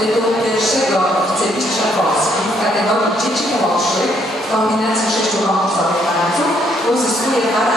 tytuł pierwszego wicemistrza Polski w kategorii dzieci młodszych w kombinacji sześciu konkursowych tańców uzyskuje parę